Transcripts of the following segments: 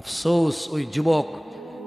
আফসোস ওই যুবক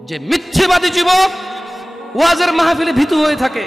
যে মিথ্যেবাদী যুবক ওয়াজের মাহফিলে ভীতু হয়ে থাকে,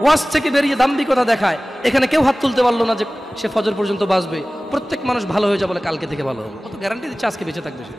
ওয়াজ থেকে বেরিয়ে দাম্ভিকতা দেখায়। এখানে কেউ হাত তুলতে পারল না যে সে ফজর পর্যন্ত বাঁচবে প্রত্যেক মানুষ ভালো হয়ে যাবে কালকে থেকে ভালো হবে। কত গ্যারান্টি দিচ্ছে আজকে বেঁচে থাকবে সে।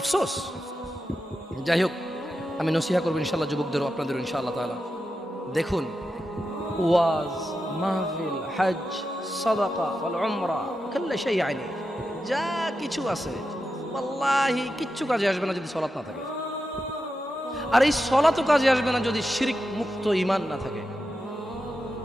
আফসোস। যাই হোক, আমি নসিহা করব ইনশাল্লাহ যুবকদেরও, আপনাদেরও ইনশাআল্লাহ তাআলা। দেখুন, ওয়াজ, মাহফিল হজ সাদাকা উমরা কুল্lu শাই আইনি যা কিছু আছে আল্লাহি কিচ্ছু কাজে আসবে না যদি সলাৎ না থাকে। আর এই সলাতও কাজে আসবে না যদি শিরিক মুক্ত ইমান না থাকে।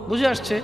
বুঝে আসছে?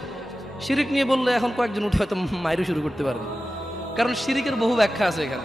শিরিক নিয়ে বললে এখন কয়েকজন উঠে হয়তো মাইরু শুরু করতে পারবে। কারণ শিরিকের বহু ব্যাখ্যা আছে এখানে।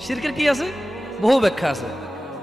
শিরকের কি আছে? বহু ব্যাখ্যা আছে।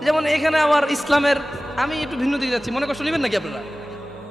যেমন এখানে আবার ইসলামের, আমি একটু ভিন্ন দিকে যাচ্ছি। মনে কষ্ট নেবেন নাকি আপনারা?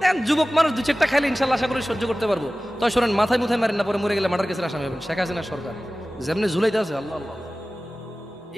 দেন যুবক মানুষ দু চারটা খাইলে ইনশাল্লাহ আশা করি সহ্য করতে পারব। তাই শোনেন, মাথায় মুথায় মারেন না, পরে মরে গেলে মার্ডার কেসের আসামি হবেন। শেখ হাসিনা সরকার। যেমনি ঝুলাইতে আছে, আল্লাহ আল্লাহ।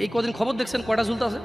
এই কদিন খবর দেখছেন কয়টা ঝুলতে আছে?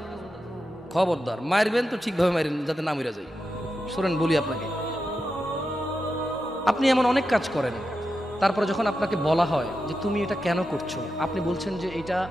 খবরদার, মারবেন তো ঠিকভাবে মারেন, যাতে না মরে যায়। শোনেন, বলি আপনাকে। আপনি এমন অনেক কাজ করেন, তারপরে যখন আপনাকে বলা হয় যে তুমি এটা কেন করছ, আপনি বলছেন যে এটা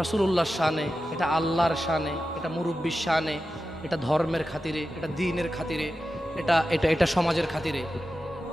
রসুল্লাহর শানে, এটা আল্লাহর শানে, এটা মুরব্বীর শানে, এটা ধর্মের খাতিরে, এটা দিনের খাতিরে, এটা এটা এটা সমাজের খাতিরে।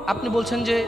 আপনি বলছেন যে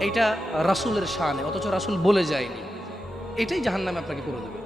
এইটা রাসুলের শানে, অথচ রাসুল বলে যায়নি। এটাই জাহান নামে আপনাকে করে দেবে।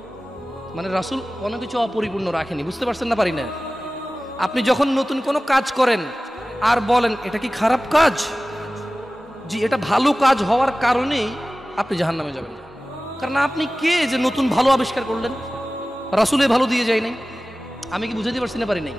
মানে রাসুল কোনো কিছু অপরিপূর্ণ রাখেনি, বুঝতে পারছেন না পারি না আপনি যখন নতুন কোনো কাজ করেন আর বলেন, এটা কি খারাপ কাজ? জি, এটা ভালো কাজ হওয়ার কারণেই আপনি জাহান নামে যাবেন। কারণ আপনি কে যে নতুন ভালো আবিষ্কার করলেন? রাসুলে ভালো দিয়ে যায় নাই। আমি কি বুঝাতে পারছি না পারি নাই?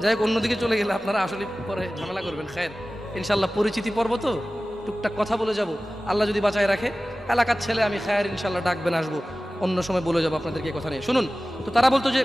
যাই হোক, অন্যদিকে চলে গেলে আপনারা আসলে পরে ঝামেলা করবেন। খায়ের ইনশাল্লাহ পরিচিতি পর্ব তো। টুকটাক কথা বলে যাব আল্লাহ যদি বাঁচায় রাখে এলাকার ছেলে আমি খায়ের ইনশাল্লাহ ডাকবেন আসবো অন্য সময় বলে যাবো আপনাদেরকে এই কথা নিয়ে শুনুন তো তারা বলতো যে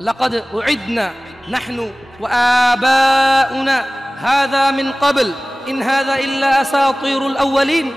لقد أعدنا نحن وآباؤنا هذا من قبل إن هذا إلا أساطير الأولين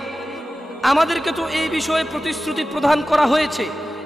আমাদেরকে তো এই বিষয়ে প্রতিশ্রুতি প্রদান করা হয়েছে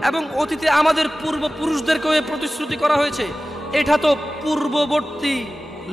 এবং অতীতে আমাদের পূর্বপুরুষদেরকেও এই প্রতিশ্রুতি করা হয়েছে এটা তো পূর্ববর্তী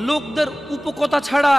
লোকদের উপকথা ছাড়া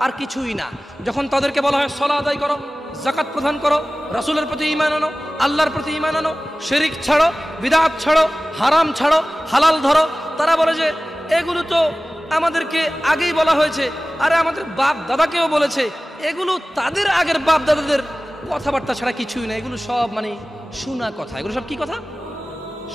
আর কিছুই না। যখন তাদেরকে বলা হয় সলা আদায় করো জাকাত প্রদান করো, রাসুলের প্রতি ইমান আনো, আল্লাহর প্রতি ইমান আনো, শেরিক ছাড়ো, বিদাত ছাড়ো, হারাম ছাড়ো, হালাল ধরো, তারা বলে যে, এগুলো তো আমাদেরকে আগেই বলা হয়েছে। আরে আমাদের বাপ দাদাকেও বলেছে, এগুলো তাদের আগের বাপ দাদাদের কথাবার্তা ছাড়া কিছুই না। এগুলো সব মানে শোনা কথা। এগুলো সব কি কথা?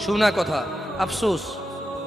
শোনা কথা। আফসোস।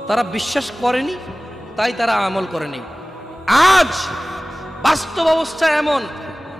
তারা বিশ্বাস করেনি, তাই তারা আমল করেনি। আজ বাস্তব অবস্থা এমন,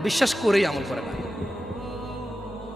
বিশ্বাস করেই আমল করে না।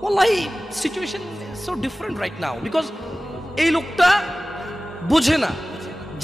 ওয়াল্লাহি situation so different right now because এই লোকটা বোঝে না,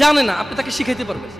জানে না, আপনি তাকে শিখাইতে পারবেন।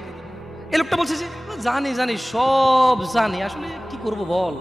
এই লোকটা বলছে যে জানি জানি, সব জানি, আসলে কি করব বল?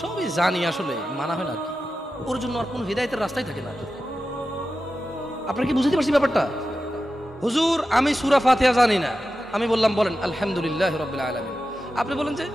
সবই জানি আসলে, মানা হয় না ওর জন্য আর কোনো হৃদায়তের রাস্তাই থাকে না। আপনার কি বুঝতে পারছি ব্যাপারটা? হুজুর, আমি সুরা ফাতিহা জানি না। আমি বললাম, বলেন, আলহামদুলিল্লাহ রবিল আলমিন। আপনি বলেন যে,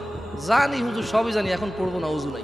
জানি হুজুর, সবই জানি, এখন পড়ব না, উজু নাই।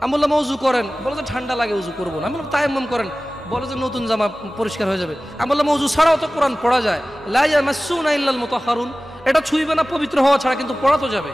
আমি বললাম, উজু করেন। বলে যে, ঠান্ডা লাগে, উজু করব না। আমি বললাম, তায়াম্মম করেন। বলে যে, নতুন জামা পরিষ্কার হয়ে যাবে। আমি বললাম, উজু ছাড়াও তো কোরআন পড়া যায়। লাইয়া মাসুনা ইল্লাল মতো হারুন এটা ছুঁইবে না, পবিত্র হওয়া ছাড়া, কিন্তু পড়া তো যাবে।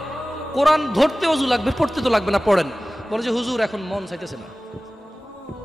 কোরআন ধরতে উজু লাগবে, পড়তে তো লাগবে না, পড়েন। বলে যে, হুজুর, এখন মন চাইতেছে না।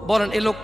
বলেন, এ লোক,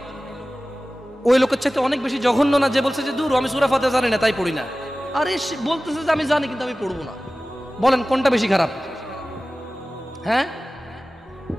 ওই লোকের চাইতে অনেক বেশি জঘন্য না যে বলছে যে, দূর, আমি সুরা ফাতে জানি না, তাই পড়ি না। আরে বলতেছে যে আমি জানি, কিন্তু আমি পড়ব না। বলেন, কোনটা বেশি খারাপ? হ্যাঁ?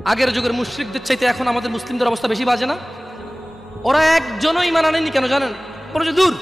আগের যুগের মুশ্রিকদের চাইতে এখন আমাদের মুসলিমদের অবস্থা বেশি বাজে না? ওরা একজনও ইমান আনেনি কেন জানেন? বলে যে দূর।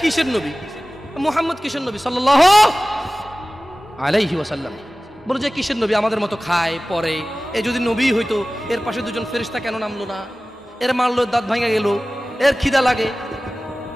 কিসের নবী? মোহাম্মদ কিসের নবী? সাল্লাহ আলাইহি ওয়াসাল্লাম। বলে যে কিসের নবী? আমাদের মতো খায়, পরে। এ যদি নবী হইতো, এর পাশে দুজন ফেরিস্তা কেন নামলো না? এর মারলো, দাঁত ভাঙা গেল। এর খিদা লাগে।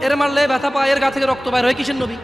এর মারলে ব্যথা পায়, এর গা থেকে রক্ত বাইর হয়, কিসের নবী?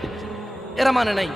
এরা মানে নাই।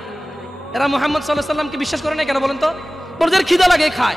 এরা মোহাম্মদ সাল্লাহ সাল্লামকে বিশ্বাস করে নাই কেন বলেন তো? বলে এর খিদা লাগে, খায়।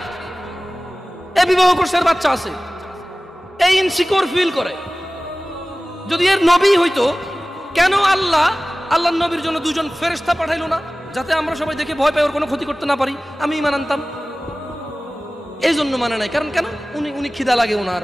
এ বিবাহ করছে বাচ্চা আছে। এই ইনসিকিউর ফিল করে। যদি এর নবী হইতো, কেন আল্লাহ আল্লাহ নবীর জন্য দুজন ফেরেস্তা পাঠাইলো না, যাতে আমরা সবাই দেখে ভয় পাই ওর কোনো ক্ষতি করতে না পারি? আমি ইমান আনতাম। এই জন্য মানে নাই। কারণ কেন? উনি উনি খিদা লাগে ওনার।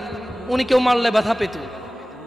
উনি কেউ মারলে ব্যথা পেত।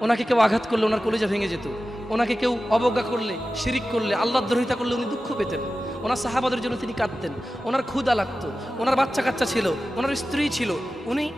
ওনাকে কেউ আঘাত করলে ওনার কলিজা ভেঙে যেত। ওনাকে কেউ অবজ্ঞা করলে, শিরিক করলে আল্লাহ দ্রোহিতা করলে উনি দুঃখ পেতেন। ওনার সাহাবাদের জন্য তিনি কাঁদতেন। ওনার ক্ষুদা লাগতো। ওনার বাচ্চা কাচ্চা ছিল। ওনার স্ত্রী ছিল। উনি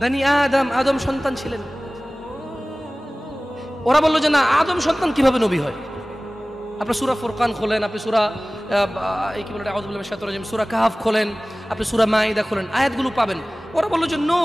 দানি আদম আদম সন্তান ছিলেন। ওরা বলল যে, না, আদম সন্তান কীভাবে নবী হয়? আপনি সুরা ফুরকান খোলেন, আপনি সুরা এই কি বলে আউযুবিল্লাহি মিনাশ সুরা কাহাফ খোলেন, আপনি সুরা মাইদা খোলেন, আয়াতগুলো পাবেন। ওরা বলল যে, no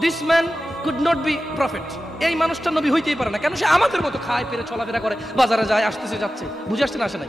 this man could not be prophet এই মানুষটা নবী হইতেই পারে না। কেন সে আমাদের মতো খায়, পেরে, চলাফেরা করে, বাজারে যায়, আসতেছে, যাচ্ছে? বুঝে আসছে না, আসে নাই?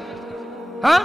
হ্যাঁ?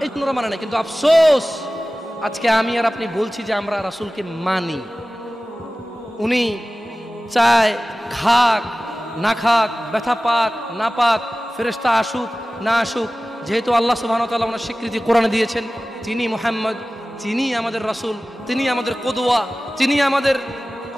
এই ওরা মানে নাই। কিন্তু আফসোস, আজকে আমি আর আপনি বলছি যে আমরা রাসূলকে মানি। উনি চায় খাক, না খাক, ব্যথা পাক, না পাক ফেরেস্তা আসুক, না আসুক। যেহেতু আল্লাহ তাআলা ওনার স্বীকৃতি কোরআনে দিয়েছেন, তিনি মোহাম্মদ, তিনি আমাদের রাসূল, তিনি আমাদের কদোয়া, তিনি আমাদের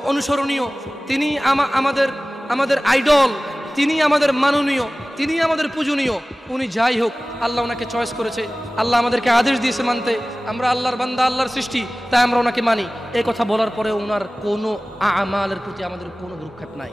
অনুসরণীয়। তিনি আমা- আমাদের আমাদের আইডল তিনি আমাদের মাননীয়, তিনি আমাদের পূজনীয়। উনি যাই হোক, আল্লাহ ওনাকে চয়েস করেছে। আল্লাহ আমাদেরকে আদেশ দিয়েছে মানতে। আমরা আল্লাহর বান্দা, আল্লাহর সৃষ্টি, তাই আমরা ওনাকে মানি। এই কথা বলার পরে ওনার কোনো আমালের প্রতি আমাদের কোনো ভ্রুক্ষেপ নাই।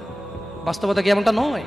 বাস্তবতা কি এমনটা নয়?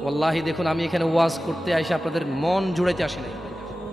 ওয়াল্লাহি, দেখুন, আমি এখানে ওয়াজ করতে এসে আপনাদের মন জুড়াইতে আসি নাই।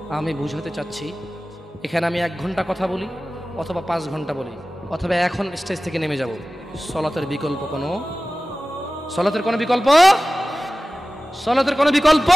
আমি বুঝাতে চাচ্ছি, এখানে আমি এক ঘণ্টা কথা বলি, অথবা পাঁচ ঘণ্টা বলি। অথবা এখন স্টেজ থেকে নেমে যাব। সলাতের বিকল্প কোনো? সলাতের কোনো বিকল্প? সলাতের কোনো বিকল্প?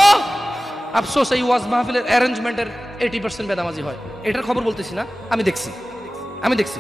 আফসোস, এই ওয়াজ মাহফিলের অ্যারেঞ্জমেন্টের এইটি পার্সেন্ট বেদামাজি হয়। এটার খবর বলতেছি না, আমি দেখছি। আমি দেখছি।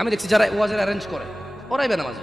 আমি দেখছি যারা ওয়াজের অ্যারেঞ্জ করে, ওরাই বেদামাজি।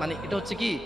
মানে এটা হচ্ছে কি,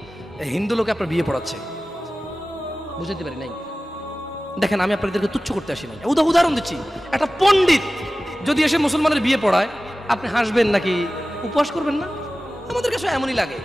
হিন্দু লোকে আপনার বিয়ে পড়াচ্ছে। বুঝতে পারি নাই। দেখেন, আমি আপনাদেরকে তুচ্ছ করতে আসি নাই। উদা, উদাহরণ দিচ্ছি। একটা পণ্ডিত যদি এসে মুসলমানের বিয়ে পড়ায় আপনি হাসবেন নাকি? উপবাস করবেন না? আমাদের কাছে এমনই লাগে।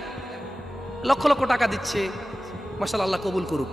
লক্ষ লক্ষ টাকা দিচ্ছে। মাসাল আল্লাহ কবুল করুক।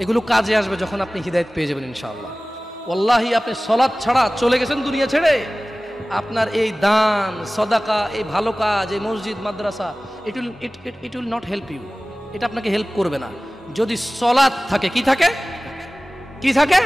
এগুলো কাজে আসবে যখন আপনি হৃদায়ত পেয়ে যাবেন, ইনশাআল্লাহ। ওয়াল্লাহি, আপনি সলাদ ছাড়া চলে গেছেন দুনিয়া ছেড়ে। আপনার এই দান, সদাকা, এই ভালো কাজ, এই মসজিদ, মাদ্রাসা it will it it will not help you এটা আপনাকে হেল্প করবে না। যদি সলাদ থাকে, কি থাকে? কি থাকে?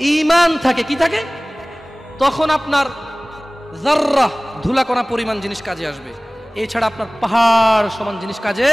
ইমান থাকে, কি থাকে? তখন আপনার জাররা ধুলাকণা পরিমাণ জিনিস কাজে আসবে, এছাড়া আপনার পাহাড় সমান জিনিস কাজে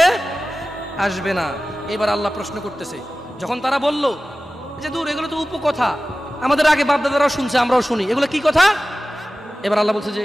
আসবে না। এবার আল্লাহ প্রশ্ন করতেছে, যখন তারা বলল যে দূর, এগুলো তো উপকথা, আমাদের আগে বাপদাদারাও শুনছে, আমরাও শুনি, এগুলো কি কথা? এবার আল্লাহ বলছে যে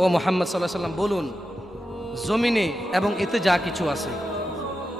ও মুহাম্মদ আলাইহি সাল্লাম বলুন, জমিনে এবং এতে যা কিছু আছে,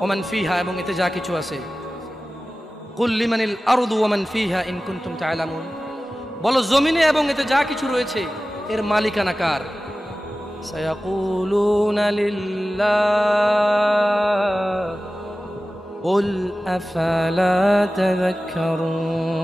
ওমান ফিহা এবং এতে যা কিছু আছে কুল লিমানিল আরদু ওমান ফিহা ইন কুনতুম তা'লামুন বলো জমিনে এবং এতে যা কিছু রয়েছে এর মালিকানা কার سيقولون لله قل أفلا تذكرون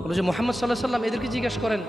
বলে যে মোহাম্মদ সাল্লাহ সাল্লাম এদেরকে জিজ্ঞেস করেন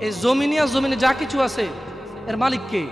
এই জমিনে আর জমিনে যা কিছু আছে এর মালিক কে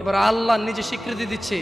এবার আল্লাহ নিজে স্বীকৃতি দিচ্ছে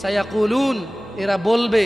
সায়াকুলুন এরা বলবে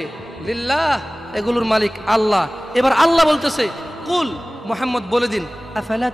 লিল্লাহ এগুলোর মালিক আল্লাহ। এবার আল্লাহ বলতেছে, কুল, মোহাম্মদ বলে দিন, আফালা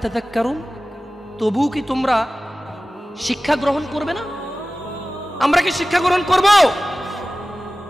তবু কি তোমরা শিক্ষা গ্রহণ করবে না? আমরা কি শিক্ষা গ্রহণ করব?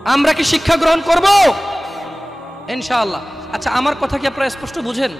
আমরা কি শিক্ষা গ্রহণ করব? ইনশাআল্লাহ। আচ্ছা আমার কথা কি আপনারা স্পষ্ট বুঝেন?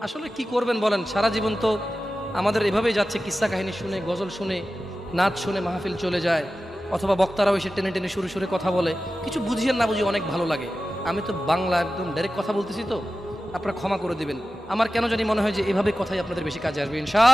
আসলে কি করবেন বলেন? সারা জীবন তো আমাদের এভাবেই যাচ্ছে কিস্সা কাহিনী শুনে, গজল শুনে, নাচ শুনে মাহফিল চলে যায়, অথবা বক্তারাও এসে টেনে টেনে সুরে সুরে কথা বলে। কিছু বুঝিয়ে না বুঝিয়ে অনেক ভালো লাগে। আমি তো বাংলা একদম ডাইরেক্ট কথা বলতেছি তো। আপনারা ক্ষমা করে দিবেন। আমার কেন জানি মনে হয় যে এভাবে কথাই আপনাদের বেশি কাজে আসবে, ইনশা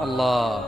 আল্লাহ।